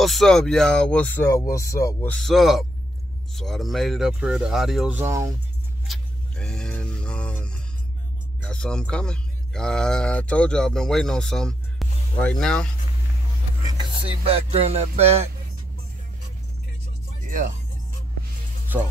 What's up, y'all? What's up? What's up? What's up? So I done made it up here to Audio Zone. And um, got something coming. I told y'all I've been waiting on something. Right now, you can see back there in that back. Yeah. So,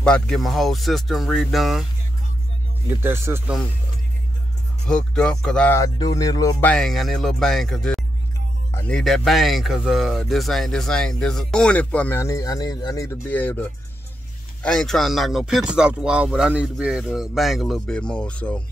about to get my whole system redone. Get that system hooked up because I do need a little bang. I need a little bang because this I need that bang because uh this ain't this ain't this is doing it for me. I need I need I need to be able to I ain't trying to knock no pictures off the wall, but I need to be able to bang a little bit more. So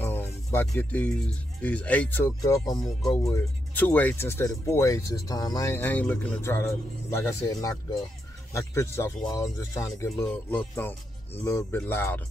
um about to get these these eights hooked up. I'm gonna go with two eights instead of four eights this time. I ain't, I ain't looking to try to like I said knock the knock the pictures off the wall. I'm just trying to get a little little thump a little bit louder.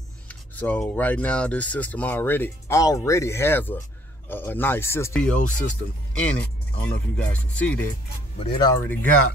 So right now this system already already has a a, a nice system system in it. I don't know if you guys can see that, but it already got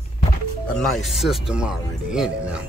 a nice system already in it now.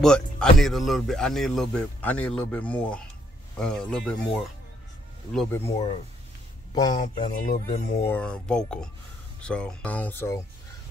But I need a little bit. I need a little bit. I need a little bit more. Uh, a little bit more. A little bit more bump and a little bit more vocal. So, um, so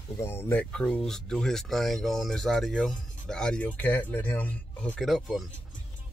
we're gonna let Cruz do his thing on this audio, the audio cat. Let him hook it up for me.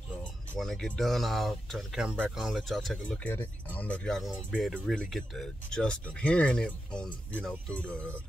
So when I get done, I'll turn the camera back on, let y'all take a look at it. I don't know if y'all gonna be able to really get the gist of hearing it on, you know, through the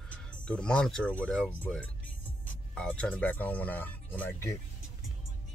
through the monitor or whatever, but I'll turn it back on when I when I get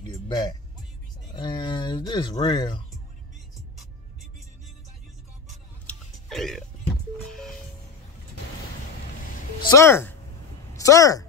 get back. And is this real? Yeah. Sir, sir.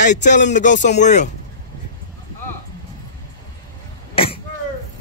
Hey, tell him to go somewhere else.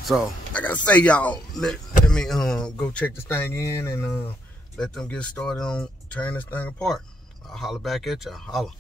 so, like I say, y'all, let, let me uh, go check this thing in and uh, let them get started on tearing this thing apart. I'll holler back at y'all. Holler.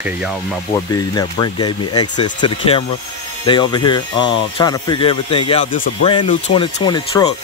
Okay, y'all, my boy Billionaire Brent gave me access to the camera. They over here um, trying to figure everything out. This is a brand new 2020 truck,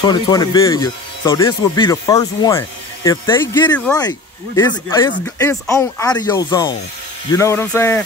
2020 Billion. So this will be the first one. If they get it right, it's it's right. it's on audio zone. You know what I'm saying?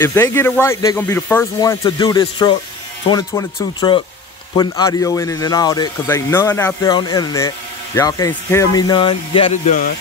If they get it right, they're gonna be the first one to do this truck, 2022 truck, putting audio in it and all that, cause ain't none out there on the internet. Y'all can't tell me none, got it done.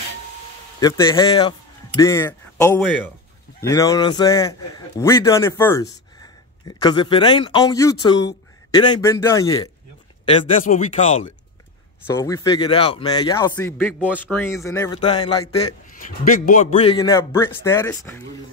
If they have, then oh well. You know what I'm saying? We done it first. Because if it ain't on YouTube, it ain't been done yet. Yep. That's what we call it. So we figured out, man. Y'all see big boy screens and everything like that. Big boy billionaire Brent status.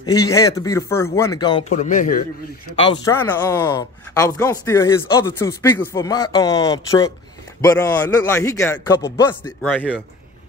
He had to be the first one to go and put him in here. I was trying to, um, I was gonna steal his other two speakers for my um truck, but uh, it looked like he got a couple busted right here.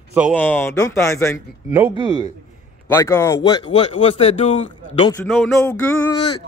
So uh, them things ain't no good. Like uh what what what's that dude? Don't you know no good?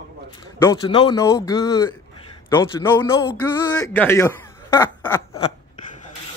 Don't you know no good? Don't you know no good? Got.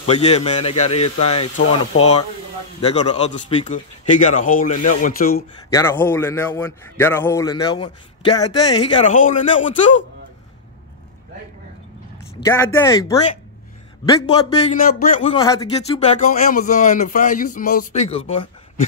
but yeah, man, they got everything torn apart. They go the other speaker. He got a hole in that one too. Got a hole in that one. Got a hole in that one. God dang, he got a hole in that one too. God dang, Brent. Big boy billionaire Brent, we're gonna have to get you back on Amazon to find you some more speakers, boy.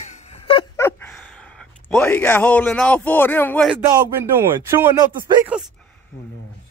Boy, he got hole in all four of them. What his dog been doing? Chewing up the speakers?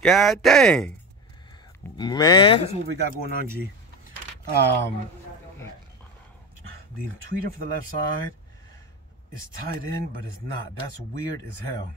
God dang. Man. This is what we got going on, G. Um, the tweeter for the left side is tied in, but it's not. That's weird as hell.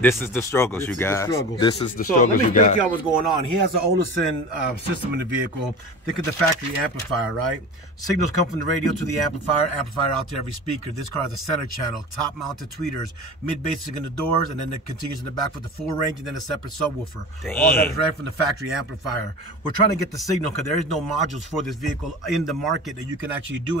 This is the struggles, this you guys. This is the so struggles, you guys. let me y'all what's going on. He has an Olufsen uh, system in the vehicle. Think of the factory amplifier, right? Signals come from the radio to the amplifier, amplifier out to every speaker. This car has a center channel, top-mounted tweeters, mid-bass in the doors, and then it continues in the back with the full range and then a separate subwoofer. Damn. All that is right from the factory amplifier. We're trying to get the signal because there is no modules for this vehicle in the market that you can actually do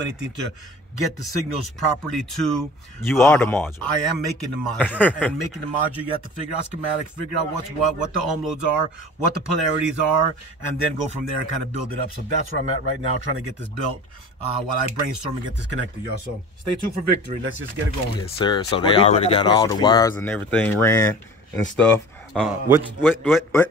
anything to get the signals properly to. You are the Uh, module. I am making the module, and making the module, you have to figure out schematic, figure out what's what, what the ohm loads are, what the polarities are, and then go from there and kind of build it up. So that's where I'm at right now, trying to get this built uh, while I brainstorm and get this connected, y'all. So stay tuned for victory. Let's just get it going. Yes, sir. So they Nick, already got got all the question for you. wires and everything ran and stuff. Uh, what, what, what, what?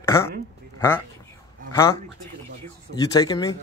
Huh? Huh? Huh? You taking me?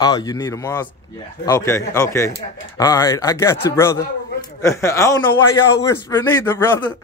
Oh, you need a Mars? Yeah. Okay, okay. All right, I got you, brother. I don't know why y'all whispering either, brother.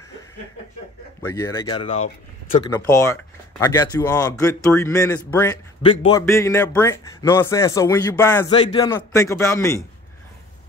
But yeah, they got it all took it apart. I got you on good three minutes, Brent. Big boy billionaire Brent. Know what I'm saying? So when you buying Zay dinner, think about me.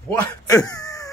What?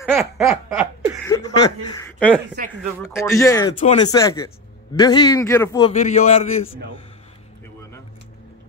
Think about his 20 seconds of recording. Yeah, time. 20 seconds. Did he even get a full video out of this? No.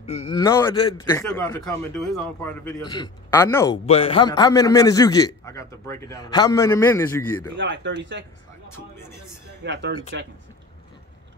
It will not. No, that, He's still going to come and do his own part of the video too. I know, but how, how many minutes you get? I got to break it down. How many minutes you get You though? got like 30 seconds. Like two minutes. You got 30 seconds.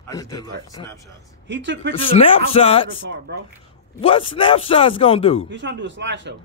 I just did like snapshots. He took pictures Snapshots? of the of the car, bro. What snapshots gonna do? He's trying to do a slideshow.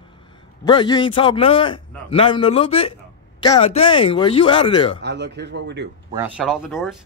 Bro, you ain't talk none? No. Not even a little bit? No. God dang, well you out of there. I look, here's what we do. We're gonna shut all the doors,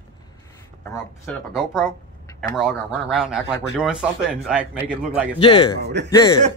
and we're gonna set up a GoPro, and we're all gonna run around and act like we're doing something and like make it look like it's Yeah, mode. yeah,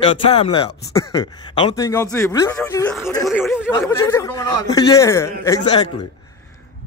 a time lapse. I don't think I'm see That's what's it. yeah, exactly.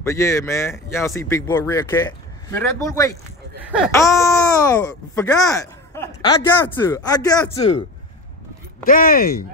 But yeah, man, y'all see Big Boy Red Cat? Red Bull, wait. Oh, forgot. I got to. I got to. Dang.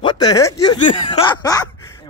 What the heck you did?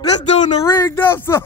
this dude the rigged up so.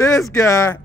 This guy.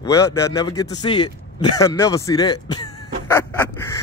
Well, they'll never get to see it. They'll never see that.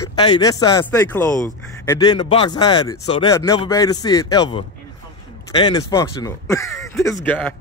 hey, that side stay closed, and then the box hide it, so they'll never be able to see it ever And it's functional. and it's functional. this guy.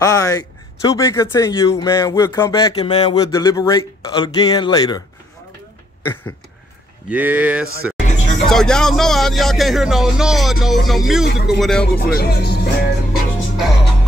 All right, to be continued, man. We'll come back and man, we'll deliberate again later. yes, sir. So y'all know how y'all can't hear no noise, no no music or whatever, but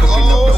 oh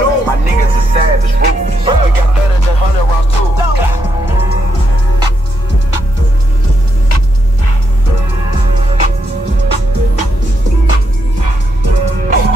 a Uzi. My niggas are savage, ruthless. We got thudders and hundred rounds too.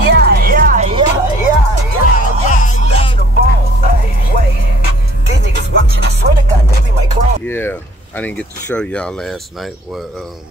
Yeah, yeah, yeah, yeah, yeah, yeah, yeah. The ball. Hey, wait. These niggas watching. I swear to God, they be my clone. Yeah, I didn't get to show y'all last night what um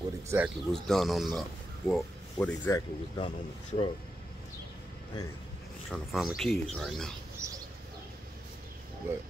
what exactly was done on the well what exactly was done on the truck. Hey, I'm trying to find my keys right now. But.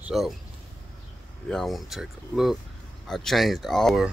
So, y'all want to take a look. I changed our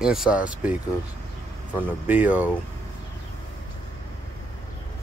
inside speakers from the BO.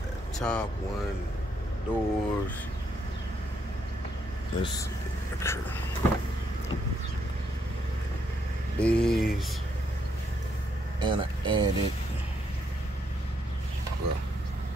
That top one, doors. Let's see. These. And I added. Well,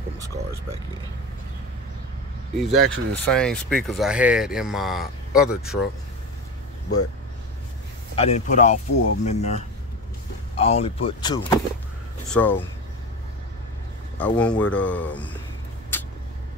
put my scars back in. These actually the same speakers I had in my other truck, but I didn't put all four of them in there. I only put two. So I went with um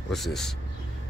what's this?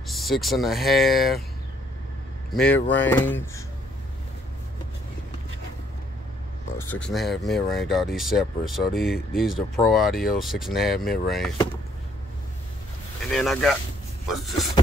Six and a half mid range. Oh, six and a half mid range, all these separate. So these these the Pro Audio six and a half mid range. And then I got what's this?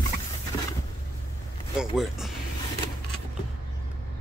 Went with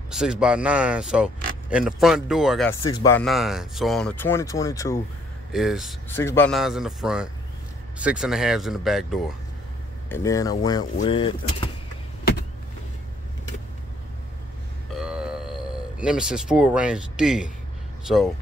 six by nine. So in the front door, I got six by nine. So on the 2022 is six by nines in the front, six and a halves in the back door. And then I went with uh, Nemesis full range D. So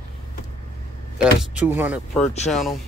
that's 200 per channel.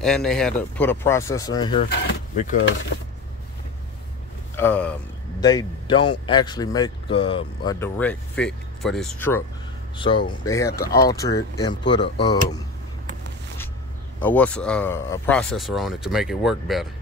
And they had to put a processor in here because um, they don't actually make uh, a direct fit for this truck. So they had to alter it and put a um a what's uh, a processor on it to make it work better.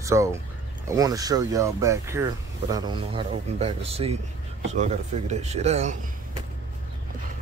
So I want to show y'all back here, but I don't know how to open back the seat, so I got to figure that shit out.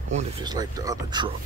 I wonder if it's like the other truck.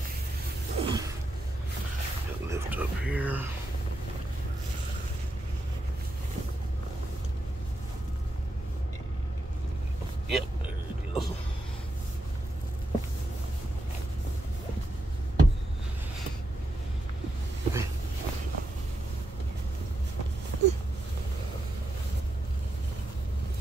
It lift up here. Yep, there it is.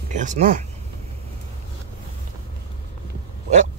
Guess not. Well.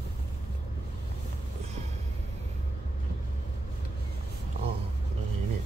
Oh, that ain't it.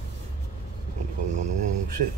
I'm putting shit.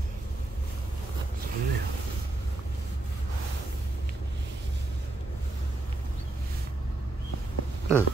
Yeah. Huh.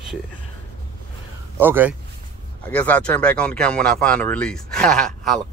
Shit. Okay. I guess I'll turn back on the camera when I find the release. Holla.